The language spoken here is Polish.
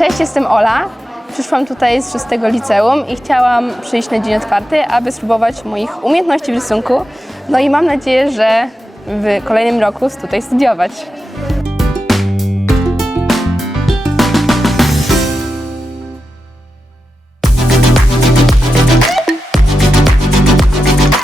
Cześć, jestem Ola. Przyszłam tutaj z szóstego liceum i chciałam przyjść na dzień otwarty, aby spróbować moich umiejętności w rysunku. No i mam nadzieję, że w kolejnym roku tutaj studiować.